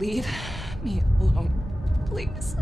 leave me alone, please.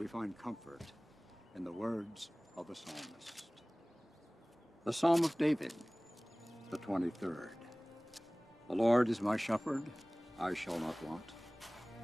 We find comfort in the words of the psalmist. The Psalm of David, the 23rd. The Lord is my shepherd, I shall not want.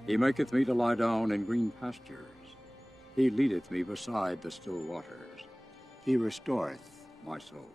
He maketh me to lie down in green pastures. He leadeth me beside the still waters. He restoreth my soul.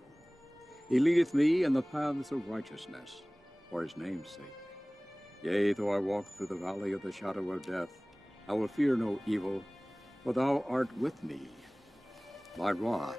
He leadeth me in the paths of righteousness for his name's sake. Yea, though I walk through the valley of the shadow of death, I will fear no evil, for thou art with me. Thy rod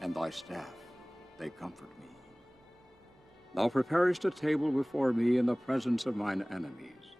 and thy staff, they comfort me. Thou preparest a table before me in the presence of mine enemies.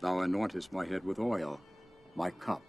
Thou anointest my head with oil, my cup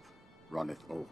runneth over.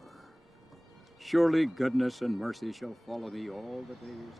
Surely goodness and mercy shall follow me all the days.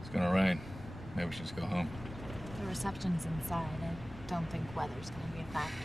It's gonna rain. Maybe we should just go home. The reception's inside. I don't think weather's gonna be a factor.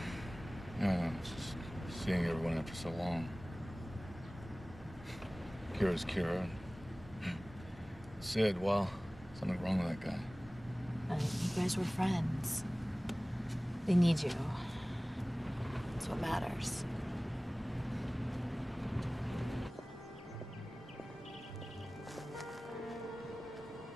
Yeah, it's just seeing everyone after so long. Kira's Kira. and Sid, well, something wrong with that guy. But you guys were friends. They need you. That's what matters.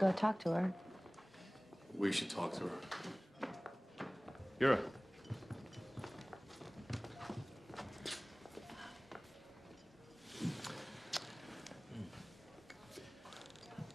Should go talk to her. We should talk to her. Kira.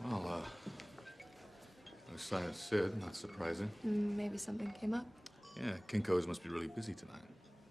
Well, uh, no sign of Sid, not surprising. Mm, Maybe something came up. Yeah, Kinko's must be really busy tonight.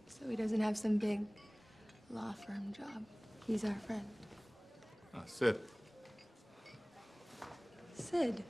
So he doesn't have some big law firm job. He's our friend. Ah, Sid. Sid.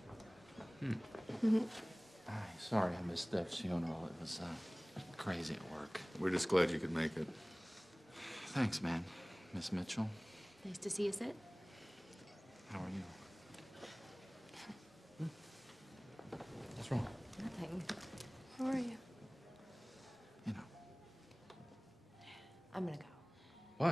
Hi, sorry I missed that funeral. It was uh, crazy at work. We're just glad you could make it. Thanks, man. Miss Mitchell, Nice to see you, Sid. how are you?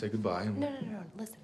Say goodbye. And... No, no, no, no. Listen,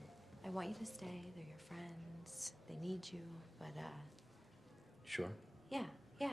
I want you to stay. They're your friends. They need you. But, uh, Sure. yeah, yeah,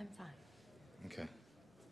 I'm fine. Okay.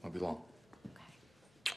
Won't be long. Okay.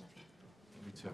Love you. Me too.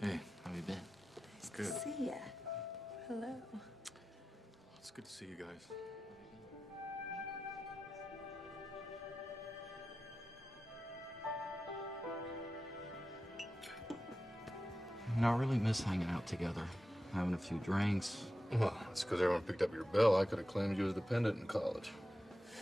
Hey, how you been? Nice Good. to see ya. Hello. It's good to see you guys. You know, I really miss hanging out together, having a few drinks. Well, it's because everyone picked up your bill. I could have claimed you as dependent in college.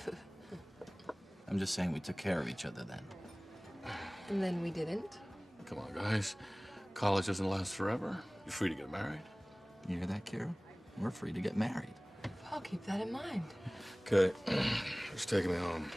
I'm just saying we took care of each other then. And then we didn't. Come on, guys. College doesn't last forever. You're free to get married. You hear that, Kira? We're free to get married. I'll keep that in mind. Okay. Just taking me home.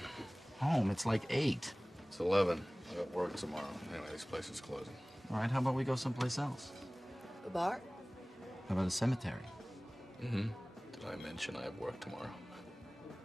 Home, it's like eight. It's 11. I got work tomorrow. Anyway, this place is closing. All right, how about we go someplace else? A bar? How about a cemetery? Mm-hmm. Did I mention I have work tomorrow?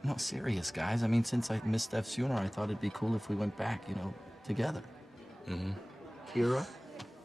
No, serious, guys. I mean, since I missed Steph's funeral, I thought it'd be cool if we went back, you know, together. Mm-hmm. Kira?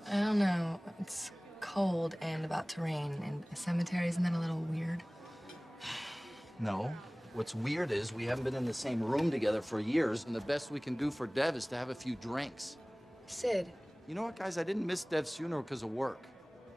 I don't know. It's cold and about to rain, and a cemetery isn't that a little weird? No. What's weird is we haven't been in the same room together for years, and the best we can do for Dev is to have a few drinks. Sid, You know what, guys? I didn't miss Dev's funeral because of work.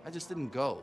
I just didn't go.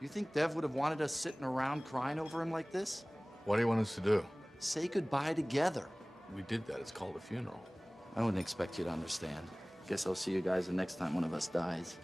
You think Dev would have wanted us sitting around crying over him like this? What do you want us to do? Say goodbye together. We did that. It's called a funeral. I wouldn't expect you to understand. Guess I'll see you guys the next time one of us dies.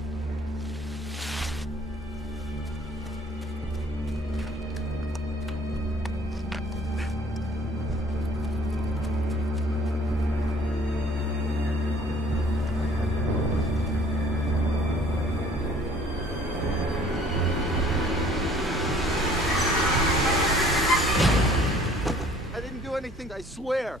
I swear.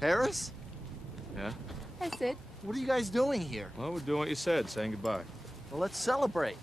Harris? Yeah? Hi, Sid. What are you guys doing here? Well, we're doing what you said, saying goodbye. Well, let's celebrate.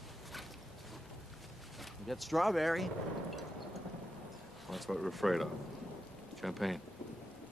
We got strawberry. That's what we're afraid of. Champagne.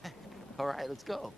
All right, let's go.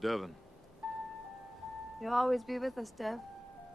To Devon. You'll always be with us, Dev.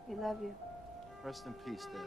We love you. Rest in peace, Dev.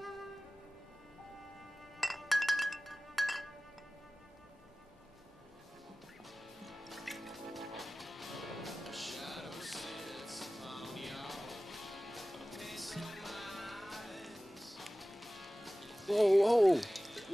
Whoa, whoa,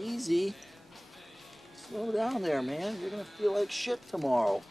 easy. Slow down there, man. You're gonna feel like shit tomorrow.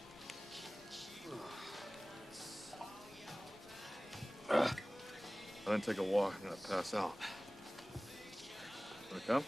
Didn't take a walk. I'm gonna pass out. Wanna come?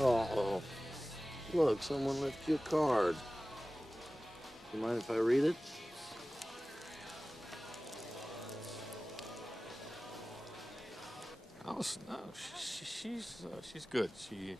Oh, look, someone left you a card. You mind if I read it? Oh, no, she, she's uh, she's good. She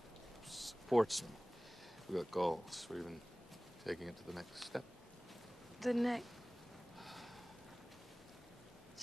supports me. We got goals. We're even taking it to the next step. The next.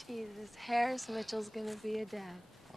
Jesus, Harris Mitchell's gonna be a dad.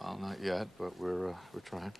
Well, not yet, but we're uh, we're trying.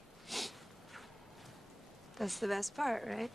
That's the best part, right?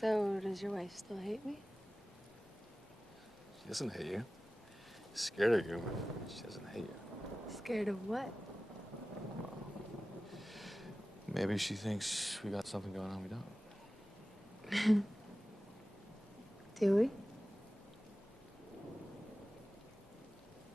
So, does your wife still hate me? She doesn't hate you. She's scared of you, but she doesn't hate you. Scared of what? Maybe she thinks we got something going on we don't. Do we?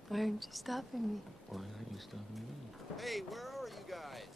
Why aren't you stopping me? Why aren't you stopping me? Hey, where are you guys?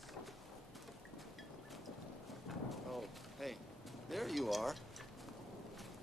Oh, hey, there you are.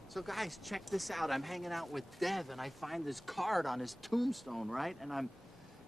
So, guys, check this out. I'm hanging out with Dev, and I find this card on his tombstone, right? And I'm,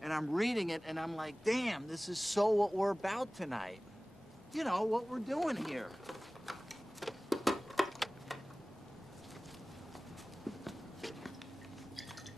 and I'm reading it, and I'm like, damn, this is so what we're about tonight. You know what we're doing here.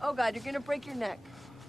Oh, God, you're gonna break your neck.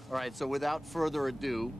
All right, so without further ado,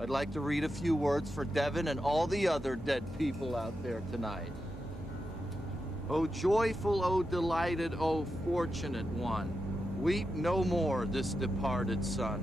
I'd like to read a few words for Devin and all the other dead people out there tonight. O joyful, O delighted, O fortunate one, weep no more this departed son.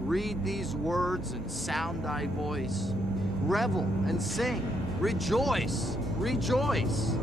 Read these words and sound thy voice. Revel and sing. Rejoice, rejoice.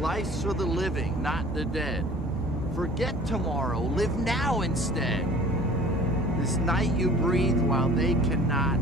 Life's for the living, not the dead. Forget tomorrow, live now instead. This night you breathe while they cannot,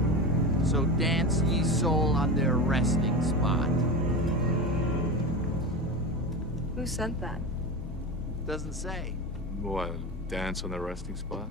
so dance ye soul on their resting spot. Who sent that? Doesn't say. What? Dance on the resting spot?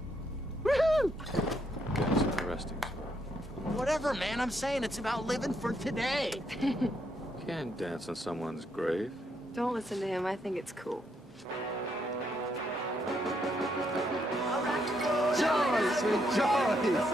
Woohoo! Dance on the resting spot. Whatever, man, I'm saying it's about living for today. Can't dance on someone's grave. Don't listen to him. I think it's cool. Rejoice, rejoice!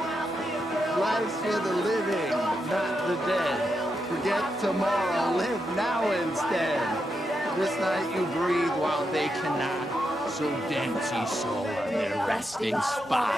Life's for the living, not the dead. Forget tomorrow, live now instead. This night you breathe while they cannot, so dance ye soul on their resting spots.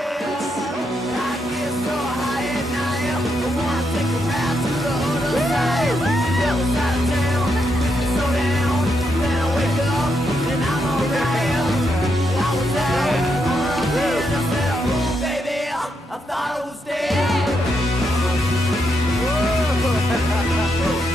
Come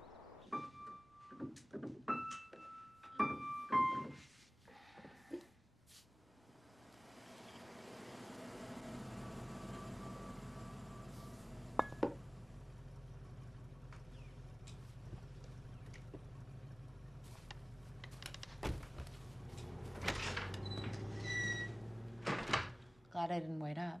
Glad I didn't wait up.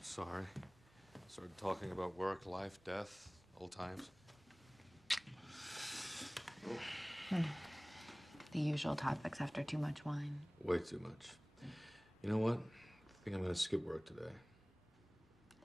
Sorry. Started talking about work, life, death, old times. The usual topics after too much wine. Way too much. You know what? I think I'm gonna skip work today.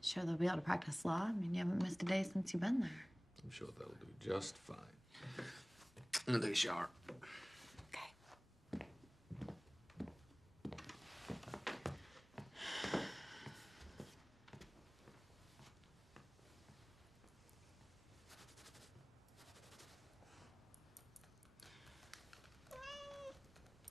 Sure, they'll be able to practice law. I mean, you haven't missed a day since you've been there. I'm sure that'll do just fine. I'm gonna take a shower. Okay.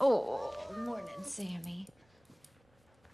Oh, morning, Sammy.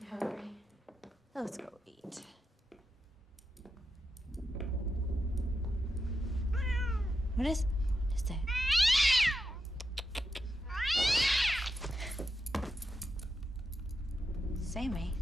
You hungry? Let's go eat. What is? What is that? Sammy.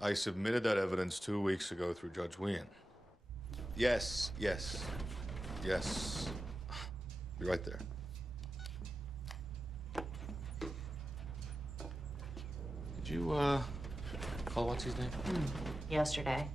I submitted that evidence two weeks ago through Judge Wien. Yes, yes, yes. Be right there. Did you, uh, call what's his name? Yesterday.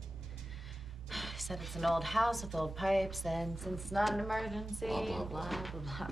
He said it's an old house with old pipes, and since it's not an emergency, Blah, blah, blah, blah. blah.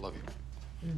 Love you.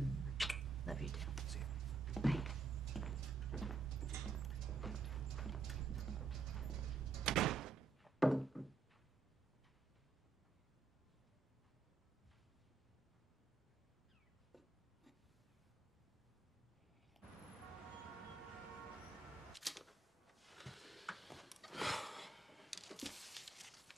Love you too. See you. Bye.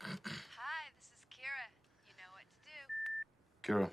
Hi, this is Kira. You know what to do. Kira,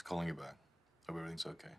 it's calling you back. Hope everything's okay.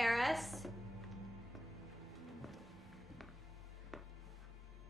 Harris?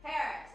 Harris?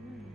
Hmm.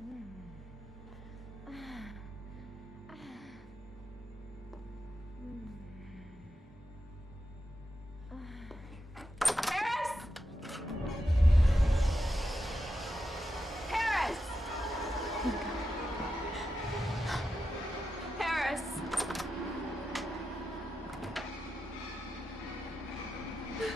Harris?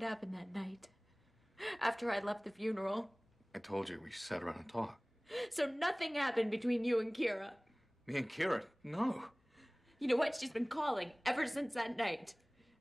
What happened that night? After I left the funeral. I told you we sat around and talked. So nothing happened between you and Kira. Me and Kira? No. You know what? She's been calling ever since that night.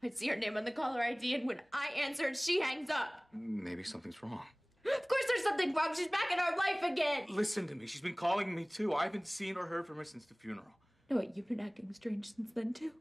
I'd see her name on the caller ID, and when I answered, she hangs up. Maybe something's wrong. Of course, there's something wrong. She's back in our life again. Listen to me. She's been calling me too. I haven't seen or heard from her since the funeral. No, what? You've been acting strange since then too.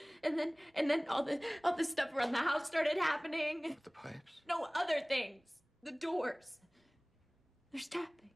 And then and then all the all the stuff around the house started happening. The pipes? No other things. The doors. There's tapping.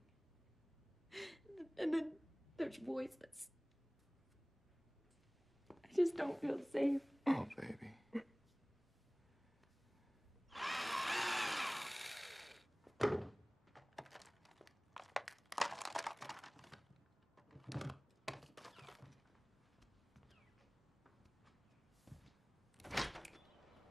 And then there's voices. I just don't feel safe. Oh, baby.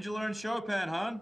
When'd you learn Chopin, hon?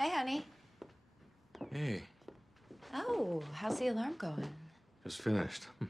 Hey, honey. Hey, Oh, how's the alarm going? just finished. Hmm.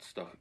Cat stuff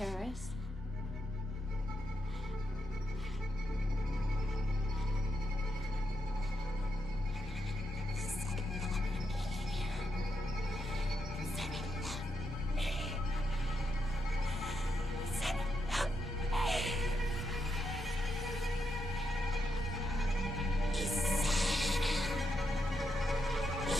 again.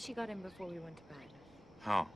She got in before we went to bed. How?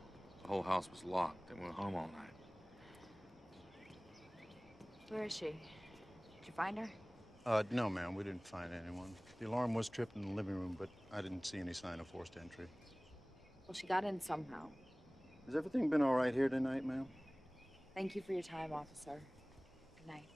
The whole house was locked. They went home all night. Where is she? Did you find her? Uh, no, ma'am, we didn't find anyone. The alarm was tripped in the living room, but I didn't see any sign of forced entry. Well, she got in somehow. Has everything been all right here tonight, ma'am? Thank you for your time, officer. Good night.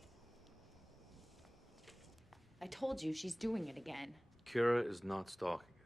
I told you she's doing it again. Kira is not stalking us. You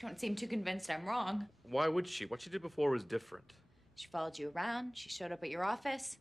don't seem too convinced I'm wrong. Why would she? What she did before was different. She followed you around. She showed up at your office.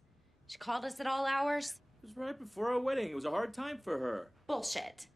She called us at all hours. It was right before our wedding. It was a hard time for her. Bullshit.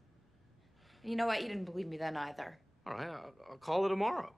You know what? You didn't believe me then either. All right, I'll, I'll call her tomorrow.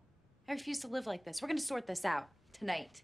I refuse to live like this. We're gonna sort this out tonight.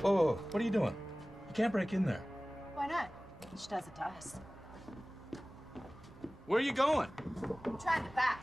Whoa, whoa, what are you doing? You can't break in there. Why not? She does it to us. Where are you going? I'm trying to back.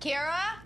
Kira?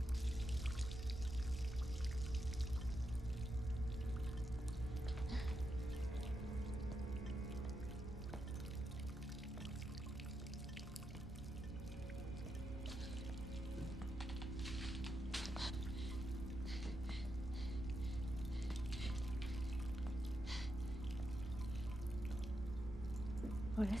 What is it?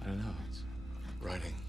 I don't know. It's writing.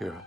Lobby.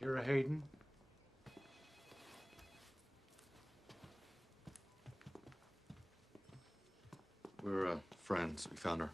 Kira Hayden? We're uh, friends. We found her.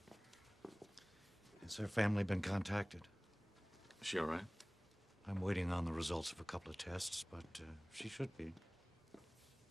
Has her family been contacted? Is she all right? I'm waiting on the results of a couple of tests, but uh, she should be.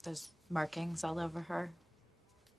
Those markings all over her.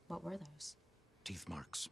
What were those? Teeth marks.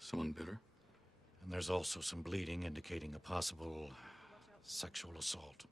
Someone bit her? And there's also some bleeding indicating a possible sexual assault.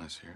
Can I?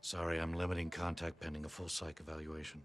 Sorry, I'm limiting contact pending a full psych evaluation.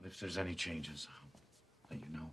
But if there's any changes, I'll let you know.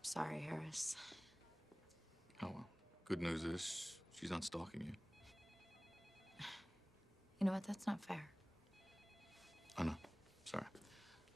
Sorry, Harris. Oh well. Good news is she's not stalking you. You know what? That's not fair. I know. Sorry.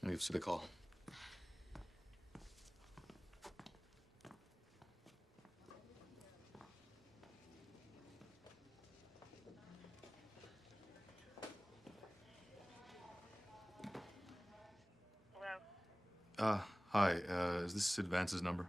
Let me see the call. Uh, hi. Uh, is this Advance's number?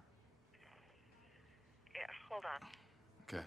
Yeah, hold on. Okay.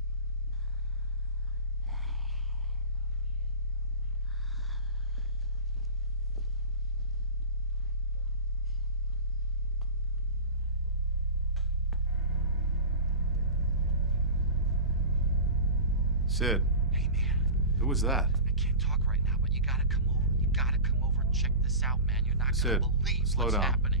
Sid. Hey, man. Who was that? I can't talk right now, but you gotta come over. You gotta come over and check this out, man. You're not Sid, gonna believe slow what's down. happening.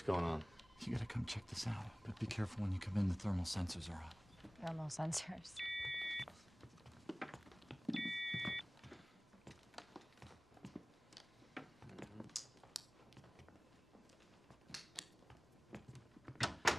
What's going on? You gotta come check this out. But be careful when you come in. The thermal sensors are on. Thermal sensors.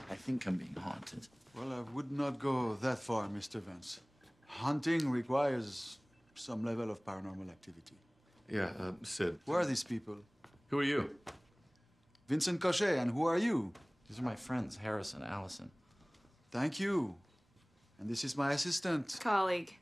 I think I'm being haunted. Well, I would not go that far, Mr. Vance. Hunting requires some level of paranormal activity. Yeah, uh, Sid. Who are these people? Who are you? Vincent Cochet, and who are you? These are my friends, Harris and Allison. Thank you. And this is my assistant, Colleague.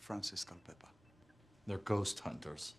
Frances Culpepper. They're ghost hunters.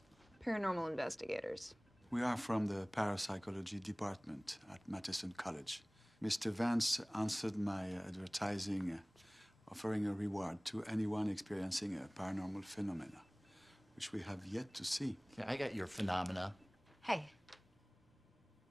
Paranormal investigators. We are from the parapsychology department at Matheson College. Mr. Vance answered my advertising offering a reward to anyone experiencing a paranormal phenomena, which we have yet to see. Yeah, I got your phenomena. Hey,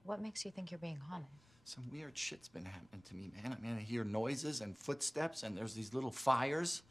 what makes you think you're being haunted? Some weird shit's been happening to me, man. I mean, I hear noises and footsteps, and there's these little fires.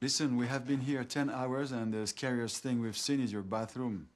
Listen, we have been here 10 hours, and the scariest thing we've seen is your bathroom.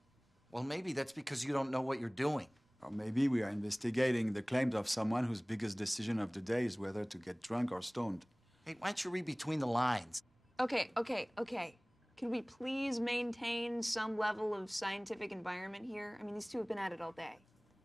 Well, maybe that's because you don't know what you're doing. Or maybe we are investigating the claims of someone whose biggest decision of the day is whether to get drunk or stoned. Hey, why don't you read between the lines? Okay, okay, okay. Can we please maintain some level of scientific environment here? I mean, these two have been at it all day.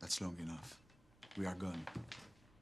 That's long enough. We are gone.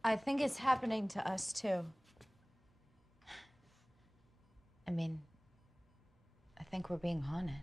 I think it's happening to us too. I mean, I think we're being haunted.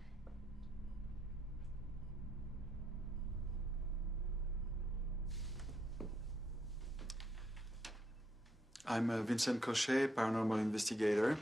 I'm uh, Vincent Cochet, paranormal investigator.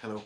Hello.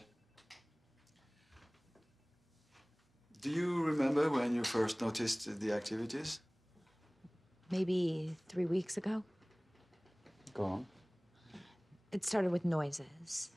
Do you remember when you first noticed the activities? Maybe three weeks ago. Go on. It started with noises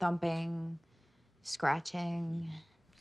thumping, scratching.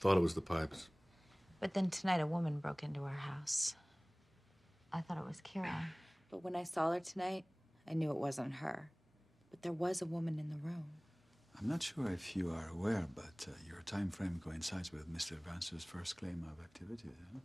Thought it was the pipes. But then tonight, a woman broke into our house. I thought it was Kira. But when I saw her tonight, I knew it wasn't her. But there was a woman in the room. I'm not sure if you are aware, but uh, your time frame coincides with Mr. Vance's first claim of activity. Huh?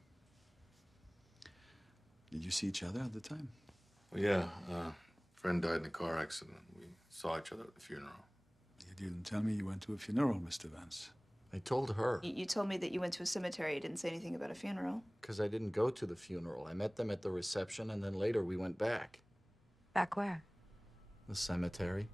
Did you see each other at the time? Well, yeah, uh, friend died in a car accident. We saw each other at the funeral. You didn't tell me you went to a funeral, Mr. Vance. I told her. You, you told me that you went to a cemetery. You didn't say anything about a funeral. Because I didn't go to the funeral. I met them at the reception, and then later we went back. Back where? The cemetery.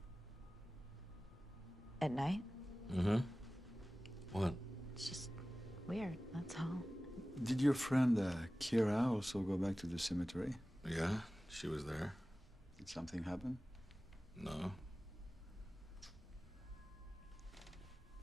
At night? Mm-hmm. What? It's just weird, that's all. Did your friend uh, Kira also go back to the cemetery? Yeah, she was there. Did something happen? No.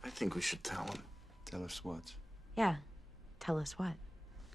I think we should tell him. Tell us what? Yeah. Tell us what?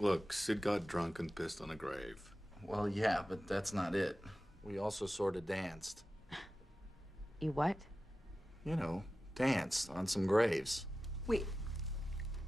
Look, Sid got drunk and pissed on a grave. Well, yeah, but that's not it. We also sort of danced. You what? You know, danced on some graves. Wait,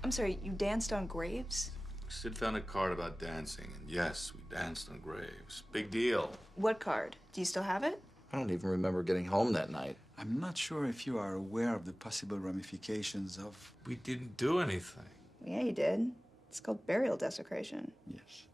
I'm sorry, you danced on graves? Sid found a card about dancing, and yes, we danced on graves. Big deal. What card? Do you still have it? I don't even remember getting home that night. I'm not sure if you are aware of the possible ramifications of. We didn't do anything. Yeah, you did. It's called burial desecration. Yes.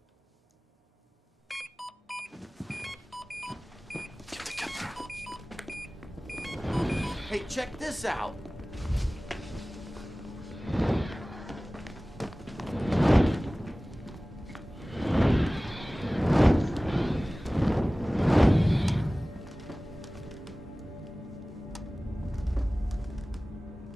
Hey, check this out.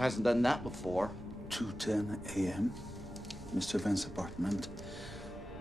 Hasn't done that before. 2:10 a.m. Mr. Vance's apartment,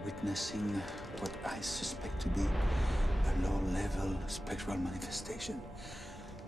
witnessing what I suspect to be a low-level spectral manifestation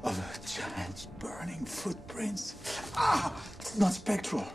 of a giant burning footprints. Ah, it's not spectral.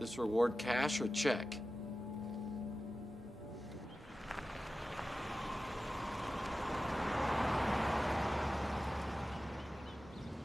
This reward cash or check?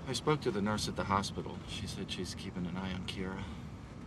I spoke to the nurse at the hospital. She said she's keeping an eye on Kira.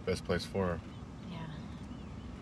Best place for her. Yeah.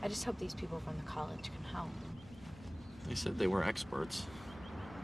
I just hope these people from the college can help. They said they were experts.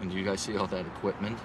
And you guys see all that equipment?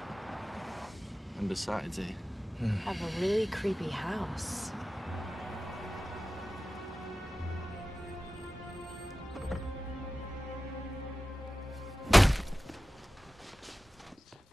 And besides, they Have a really creepy house.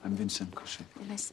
I'm Vincent Cochet. Nice.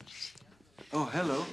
Oh, hello.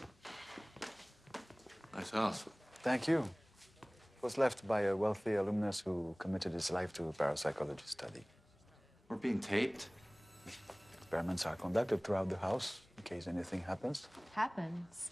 Nice house. Thank you. It was left by a wealthy alumnus who committed his life to parapsychology study. We're being taped. Experiments are conducted throughout the house in case anything happens. Happens.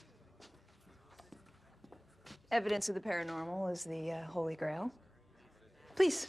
Evidence of the paranormal is the uh, Holy Grail. Please.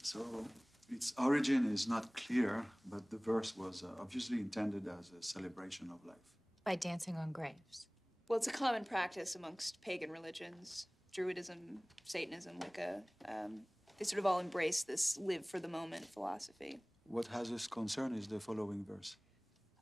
So its origin is not clear, but the verse was uh, obviously intended as a celebration of life. By dancing on graves. Well, it's a common practice amongst pagan religions Druidism, Satanism, Wicca. Um, they sort of all embrace this live for the moment philosophy. What has us concerned is the following verse.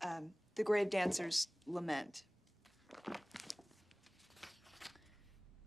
Um, the grave dancers lament.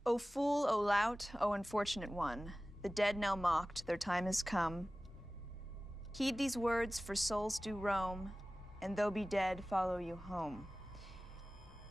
O fool, O lout, O unfortunate one, the dead now mocked, their time has come. Heed these words, for souls do roam, and though be dead, follow you home.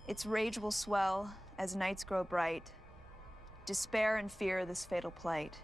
Its rage will swell as nights grow bright. Despair and fear this fatal plight.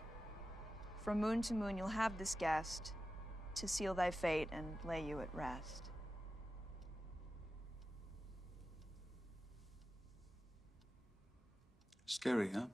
From moon to moon you'll have this guest to seal thy fate and lay you at rest. Scary, huh?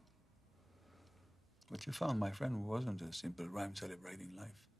What you found, my friend, wasn't a simple rhyme celebrating life.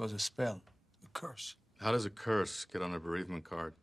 It was a spell, a curse. How does a curse get on a bereavement card?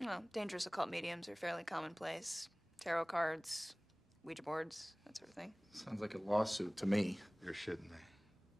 Well, dangerous occult mediums are fairly commonplace. Tarot cards, Ouija boards, that sort of thing. Sounds like a lawsuit to me. You're shitting me.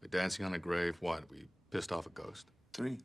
We're dancing on a grave. What? We pissed off a ghost. Three.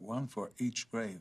One for each grave.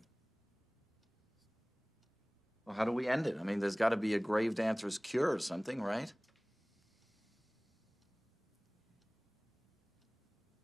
Well, how do we end it? I mean, there's got to be a grave dancer's cure or something, right?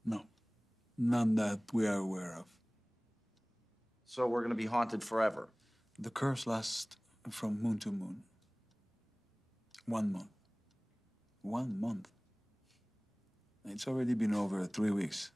No. None that we are aware of. So we're going to be haunted forever. The curse lasts from moon to moon. One month. One month. It's already been over three weeks.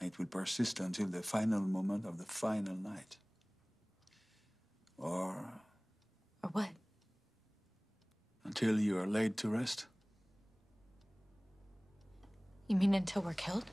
It will persist until the final moment of the final night. Or Or what? until you are laid to rest. You mean until we're killed?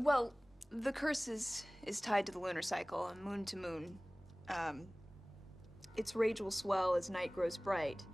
Well, the curse is, is tied to the lunar cycle and moon to moon. Um, its rage will swell as night grows bright.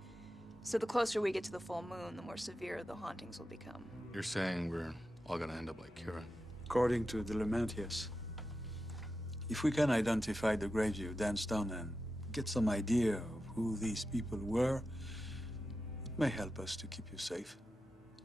So the closer we get to the full moon, the more severe the hauntings will become. You're saying we're all gonna end up like Kira? According to the lament, yes. If we can identify the grave you danced on and get some idea of who these people were, it may help us to keep you safe.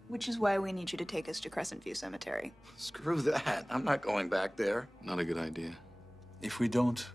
Which is why we need you to take us to Crescent View Cemetery. Screw that. I'm not going back there. Not a good idea. If we don't,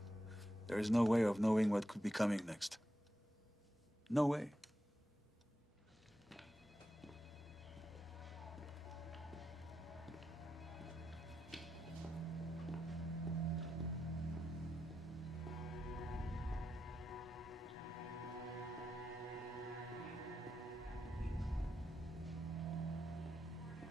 there is no way of knowing what could be coming next. No way.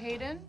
Hayden?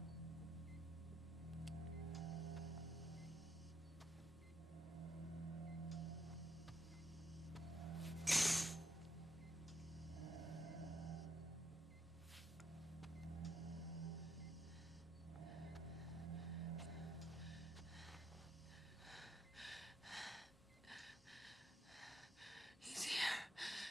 He's here.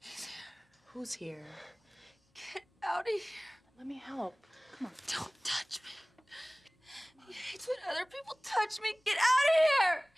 He's here. Who's here? Get out of here. Let me help. Come on. Don't touch me. He hates when other me. Get out of here.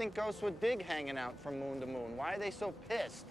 Think ghosts would dig hanging out from moon to moon. Why are they so pissed?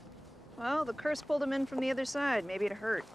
Well, the curse pulled him in from the other side. Maybe it hurt.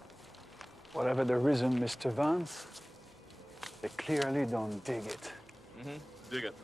Whatever the reason, Mr. Vance, they clearly don't dig it. Mm-hmm. Dig it.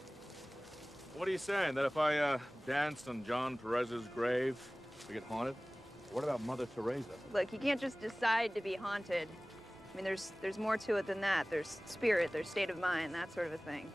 What are you saying? That if I uh, danced on John Perez's grave, we get haunted? What about Mother Teresa? Look, you can't just decide to be haunted. I mean, there's there's more to it than that. There's spirit, there's state of mind, that sort of a thing.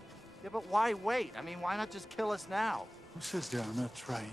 Yeah, but why wait? I mean, why not just kill us now? Who says they are not trying?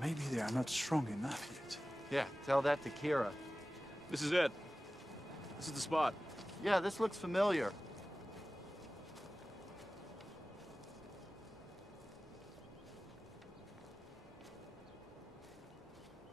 Maybe they are not strong enough yet. Yeah, tell that to Kira. This is it. This is the spot. Yeah, this looks familiar.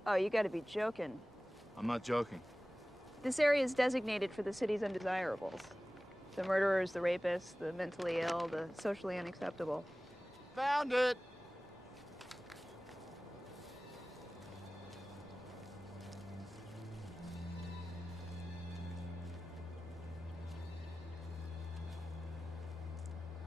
Oh, you gotta be joking. I'm not joking. This area is designated for the city's undesirables. The murderers, the rapists, the mentally ill, the socially unacceptable. Found it!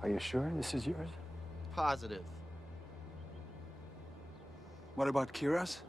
Are you sure this is yours? Positive. What about Kira's?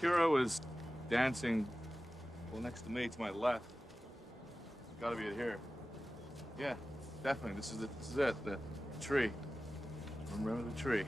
Kira was dancing, well, next to me, to my left. Gotta be it here. Yeah, definitely. This is. This is it. The tree. Remember the tree.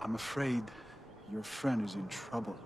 I'm afraid your friend is in trouble.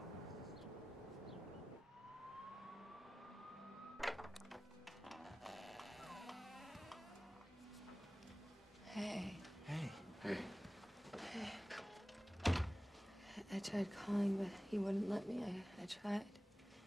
I tried calling, but he wouldn't let me. I, I tried.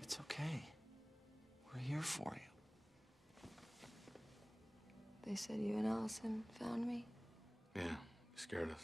It's okay. We're here for you. They said you and Allison found me. Yeah, you scared us.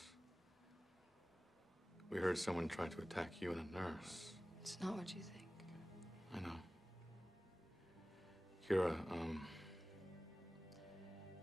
We heard someone try to attack you and a nurse. It's not what you think. I know. Kira, um,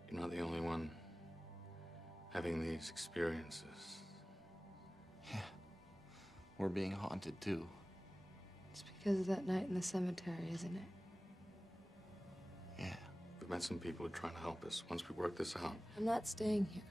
you're not the only one having these experiences. We're being haunted too. It's because of that night in the cemetery, isn't it? Yeah. We've met some people who are trying to help us. Once we work this out, I'm not staying here.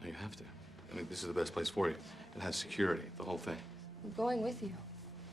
no, you have to. I mean, this is the best place for you. It has security, the whole thing. I'm going with you.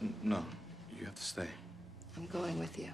N- no, you have to stay. I'm going with you.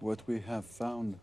What we have found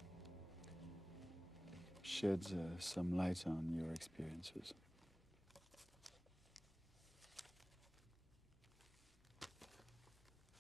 sheds uh, some light on your experiences.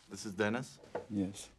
This is Dennis. Yes.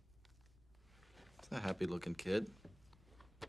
It's a happy-looking kid.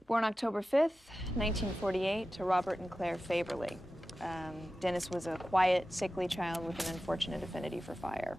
Born October 5th, 1948, to Robert and Claire Faberly. Um, Dennis was a quiet, sickly child with an unfortunate affinity for fire.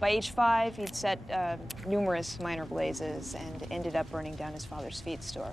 By age five, he'd set uh, numerous minor blazes and ended up burning down his father's feed store.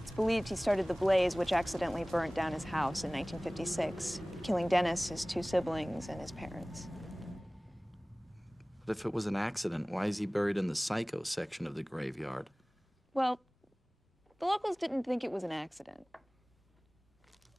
It's believed he started the blaze, which accidentally burnt down his house in 1956, killing Dennis, his two siblings, and his parents. But if it was an accident, why is he buried in the psycho section of the graveyard? Well, the locals didn't think it was an accident.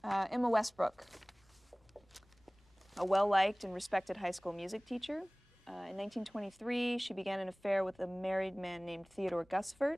Uh, Emma Westbrook, a well liked and respected high school music teacher. Uh, in 1923, she began an affair with a married man named Theodore Gusfert.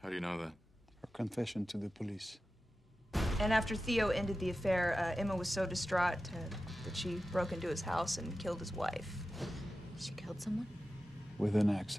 How do you know that? Her confession to the police. And after Theo ended the affair, uh, Emma was so distraught uh, that she broke into his house and killed his wife. She killed someone? With an axe.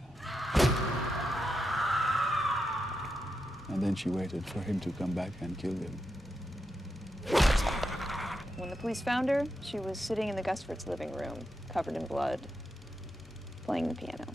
And then she waited for him to come back and kill him. When the police found her, she was sitting in the Gusfort's living room, covered in blood, playing the piano.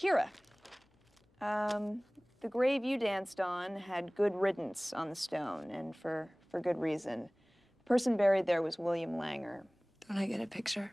Kira. Um, the grave you danced on had good riddance on the stone, and for, for good reason. The person buried there was William Langer. Don't I get a picture?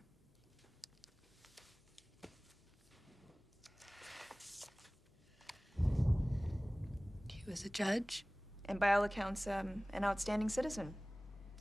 He was a judge? And by all accounts, um, an outstanding citizen.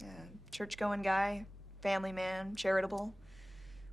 Uh, church going guy, family man, charitable.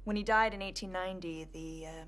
When he died in 1890, the, um,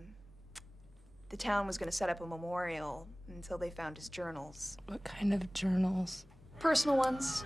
the town was going to set up a memorial until they found his journals. What kind of journals? Personal ones.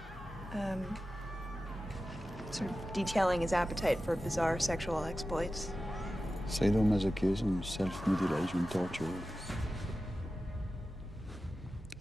Um, sort of detailing his appetite for bizarre sexual exploits. Sadomasochism, self mutilation, torture.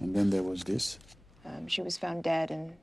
And then there was this. Um, she was found dead in,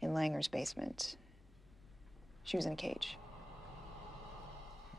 in Langer's basement. She was in a cage.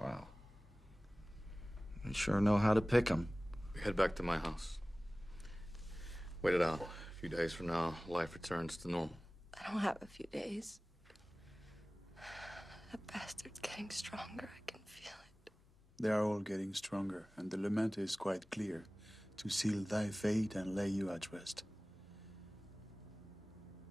Wow. We sure know how to pick 'em. We head back to my house. Wait it out. A few days from now, life returns to normal. I don't have a few days. That bastard's getting stronger. I can feel it. They are all getting stronger, and the lament is quite clear to seal thy fate and lay you at rest.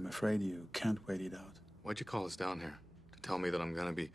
I'm afraid you can't wait it out. Why'd you call us down here? To tell me that I'm gonna be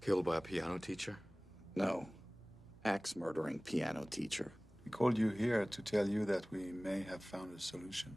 killed by a piano teacher? No. Axe murdering piano teacher. We called you here to tell you that we may have found a solution.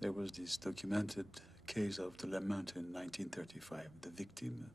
There was this documented case of the lament in 1935. The victim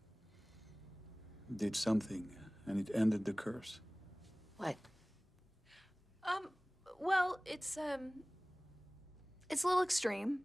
did something, and it ended the curse. What? Um, well, it's, um, it's a little extreme.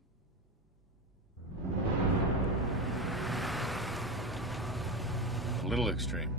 A little extreme.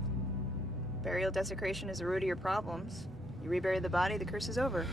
Burial desecration is the root of your problems. You rebury the body, the curse is over.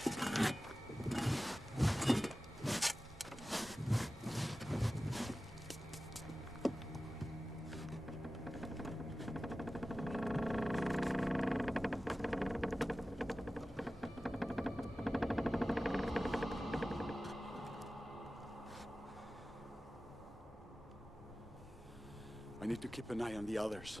To keep an eye on the others.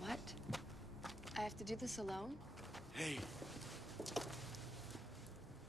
What? I have to do this alone? Hey.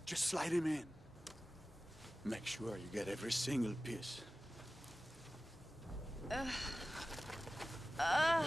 Just slide him in. Make sure you get every single piece. Ugh. Ugh.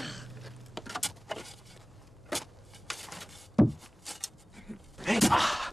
Hey! Ah.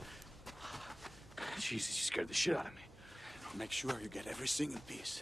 Jesus, you scared the shit out of me. Make sure you get every single piece.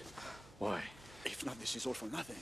Why? If not, this is all for nothing.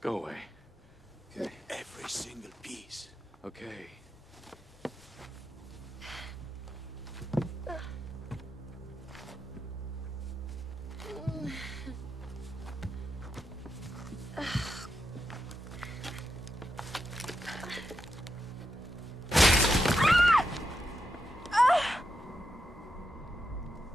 Go away. Okay. Every single piece. Okay.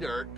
Dirt.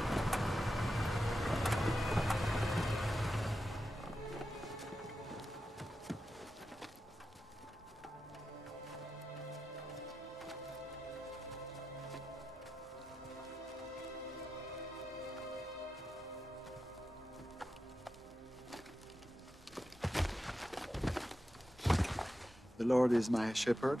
The Lord is my shepherd,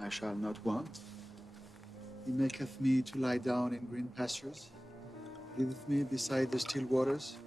I shall not want. He maketh me to lie down in green pastures. He leadeth me beside the still waters.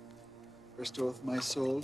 Restoreth my soul.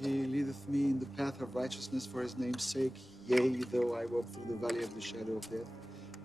He leadeth me in the path of righteousness for his name's sake. Yea, though I walk through the valley of the shadow of death,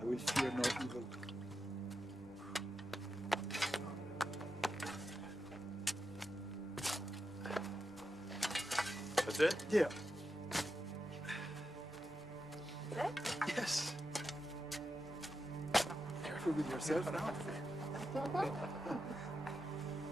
I will fear no evil. That's it? Yeah. Yourself now.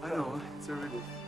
I know, it's already. Kind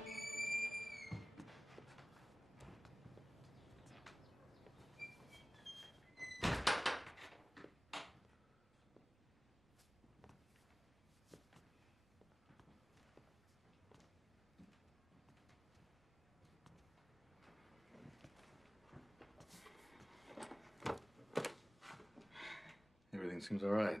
Everything seems all right.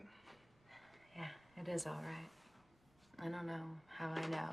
Yeah, it is all right. I don't know how I know,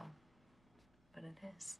but it is.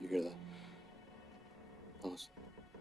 You hear that? Oh,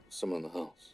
someone in the house.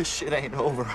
This shit ain't over.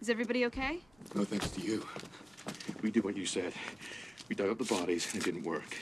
Is everybody okay? No thanks to you. We did what you said. We dug up the bodies and it didn't work.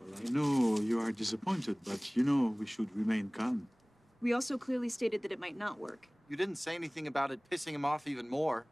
Well, I know you are disappointed, but you know we should remain calm. We also clearly stated that it might not work. You didn't say anything about it pissing him off even more.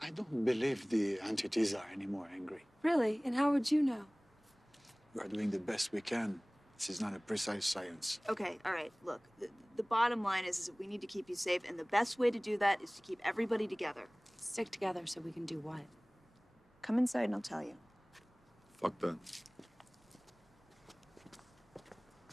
I don't believe the entities are any more angry. Really? And how would you know? We are doing the best we can. This is not a precise science. Okay, all right, look. The, the bottom line is, is that we need to keep you safe, and the best way to do that is to keep everybody together. Stick together so we can do what? Come inside and I'll tell you. Fuck that.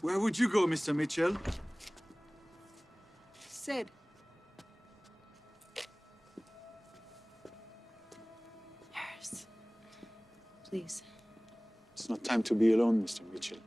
Where would you go, Mr. Mitchell? Sid. Please. It's not time to be alone, Mr. Mitchell.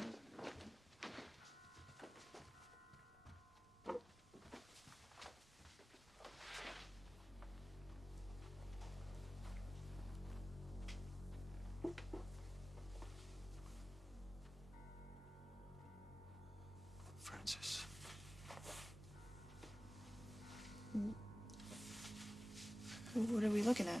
What are we looking at?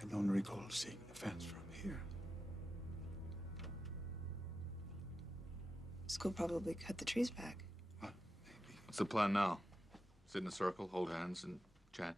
I don't recall seeing the fence from here. School probably cut the trees back. What's the plan now? Sit in a circle, hold hands, and chat.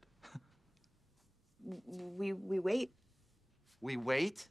W- We we wait. We wait?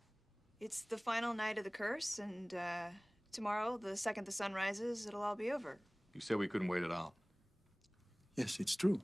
It's the final night of the curse, and uh, tomorrow, the second the sun rises, it'll all be over. You said we couldn't wait it out. Yes, it's true.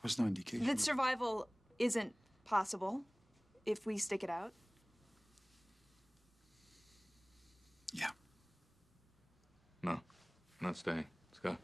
There was no indication. That survival isn't possible if we stick it out. Yeah. No, not staying. Let's go.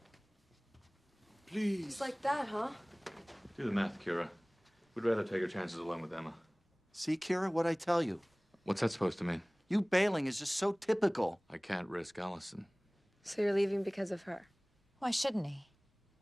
Please. It's like that, huh? Do the math, Kira. We'd rather take our chances alone with Emma. See, Kira, what I tell you? What's that supposed to mean? You bailing is just so typical. I can't risk Allison. So you're leaving because of her? Why shouldn't he?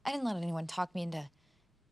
I didn't let anyone talk me into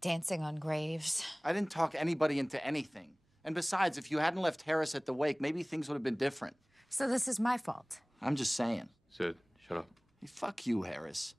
Dancing on graves. I didn't talk anybody into anything. And besides, if you hadn't left Harris at the wake, maybe things would have been different. So this is my fault. I'm just saying. Sid, shut up. Hey, fuck you, Harris.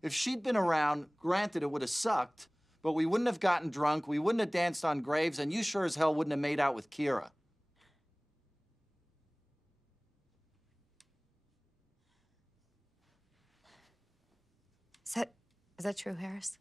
If she'd been around, granted it would have sucked, but we wouldn't have gotten drunk, we wouldn't have danced on graves, and you sure as hell wouldn't have made out with Kira. Is that is that true, Harris?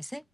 Is it?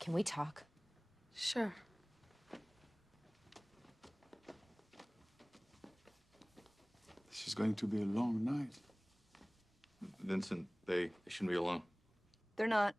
Can we talk? Sure. This is going to be a long night. Vincent, they, they shouldn't be alone. They're not.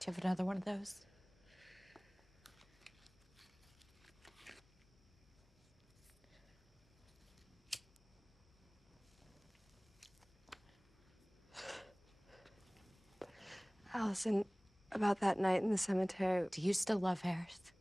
Do you have another one of those? Allison, about that night in the cemetery. Do you still love Harris?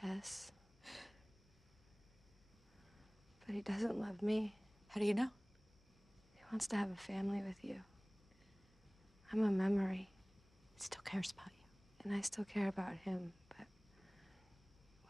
Yes. But he doesn't love me. How do you know? He wants to have a family with you. I'm a memory. He still cares about you. And I still care about him, but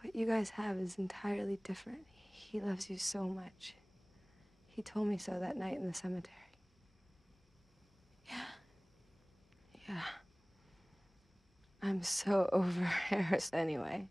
what you guys have is entirely different. He loves you so much. He told me so that night in the cemetery. Yeah. Yeah. I'm so over Harris anyway.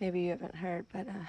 Maybe you haven't heard, but uh,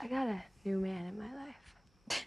I got a new man in my life.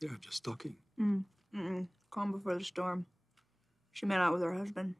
Yeah, just talking. Mm. Mm-mm. Calm before the storm. She made out with her husband.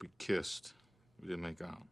We kissed. We didn't make out.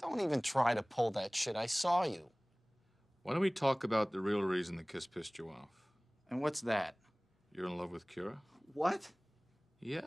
Don't even try to pull that shit. I saw you. Why don't we talk about the real reason the kiss pissed you off? And what's that? You're in love with Kira? What? Yeah.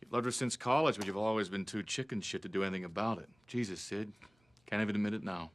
You've loved her since college, but you've always been too chicken shit to do anything about it. Jesus, Sid. Can't even admit it now.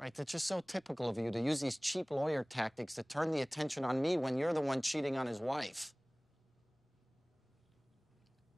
Right, that's just so typical of you to use these cheap lawyer tactics to turn the attention on me when you're the one cheating on his wife.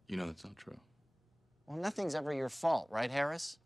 You know that's not true. Well, nothing's ever your fault, right, Harris?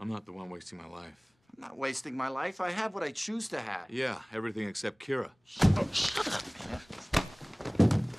I'm not the one wasting my life. I'm not wasting my life. I have what I choose to have. Yeah, everything except Kira.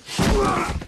It's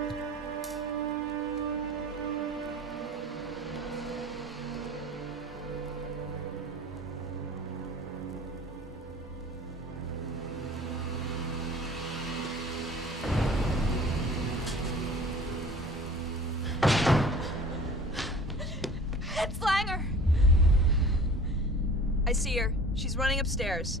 upstairs.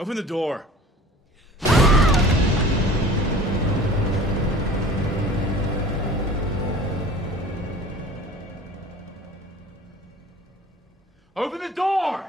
Open the door. Open the door!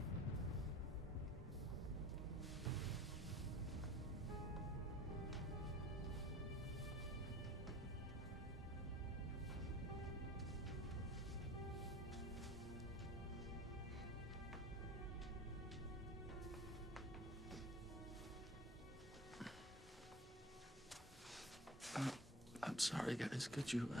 Sorry, guys. Could you uh,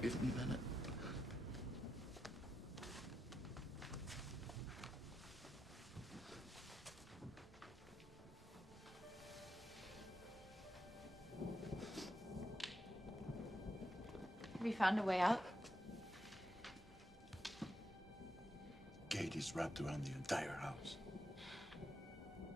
give me a minute? Have you found a way out? Gate is wrapped around the entire house.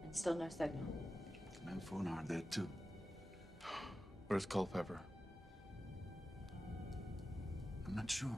And still no signal. And phone are there too. Where's Culpepper? I'm not sure.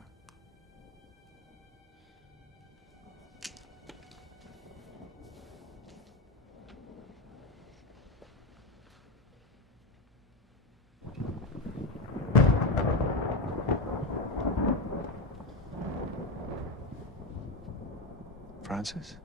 Frances?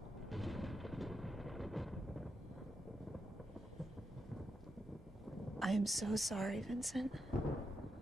I am so sorry, Vincent.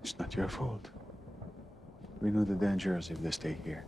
It's not your fault. We know the dangers if they stay here.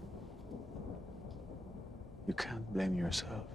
You can't blame yourself.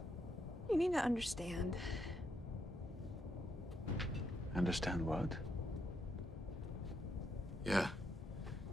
You need to understand. Understand what? Yeah.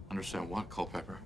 Understand what, Culpepper?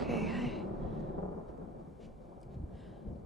Okay,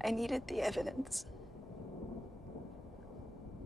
I. I needed the evidence.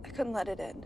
I couldn't let it end.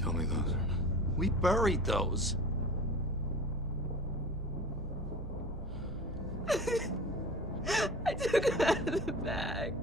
Tell me those. We buried those. I took it out of the bag.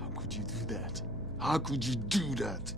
How could you do that? How could you do that?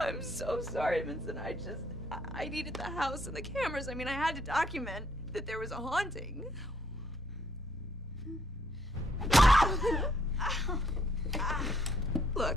I'm so sorry, Vincent. I just. I- I needed the house and the cameras. I mean, I had to document that there was a haunting. Look.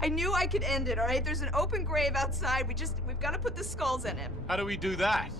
I knew I could end it, all right? There's an open grave outside. We just. We've got to put the skulls in it. How do we do that?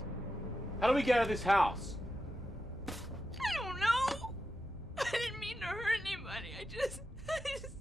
How do we get out of this house? I don't know. I didn't mean to hurt anybody. I just. I just.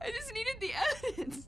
I just needed the evidence.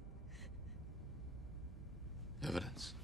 Evidence.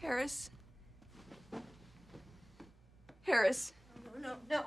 Harris. Harris. No, no, no.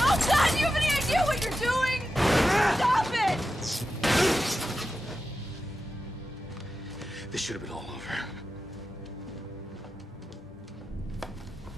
Oh, God, do you have any idea what you're doing? Stop it! This should have been all over.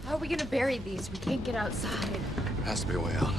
How are we gonna bury these? We can't get outside. There has to be a way out.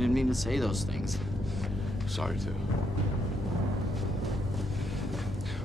Didn't mean to say those things. Sorry, too.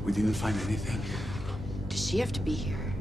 We didn't find anything. Does she have to be here?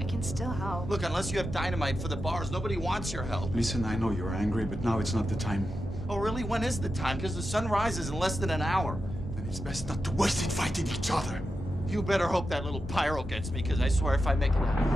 I can still help. Look, unless you have dynamite for the bars, nobody wants your help. Listen, I know you're angry, but now it's not the time. Oh, really? When is the time? Because the sun rises in less than an hour. Then it's best not to waste it fighting each other. You better hope that little pyro gets me, because I swear if I make it out.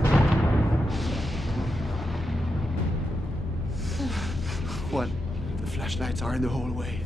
What? Flashlights are in the hallway.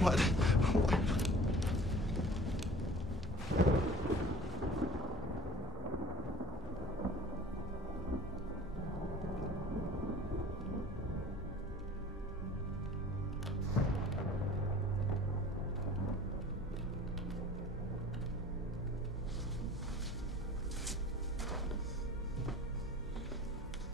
What? what?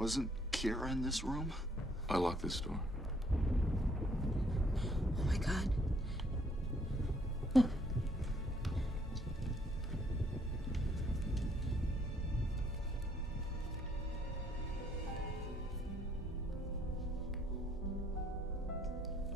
Wasn't Kira in this room? I locked this door. Oh my god.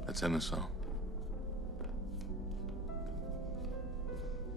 That's MSO.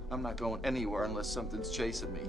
I'm not going anywhere unless something's chasing me.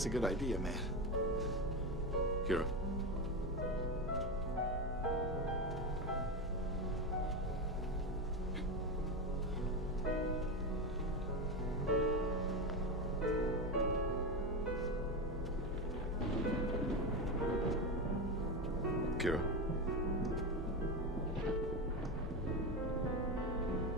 That's a good idea, man.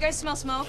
Guys smell smoke?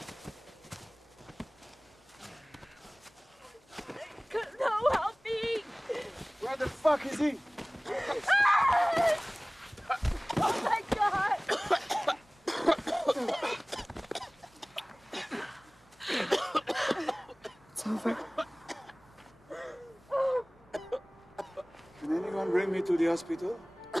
The hospital? I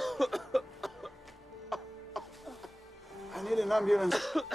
need an ambulance.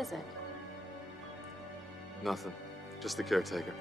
Is it? Nothing. Just the caretaker.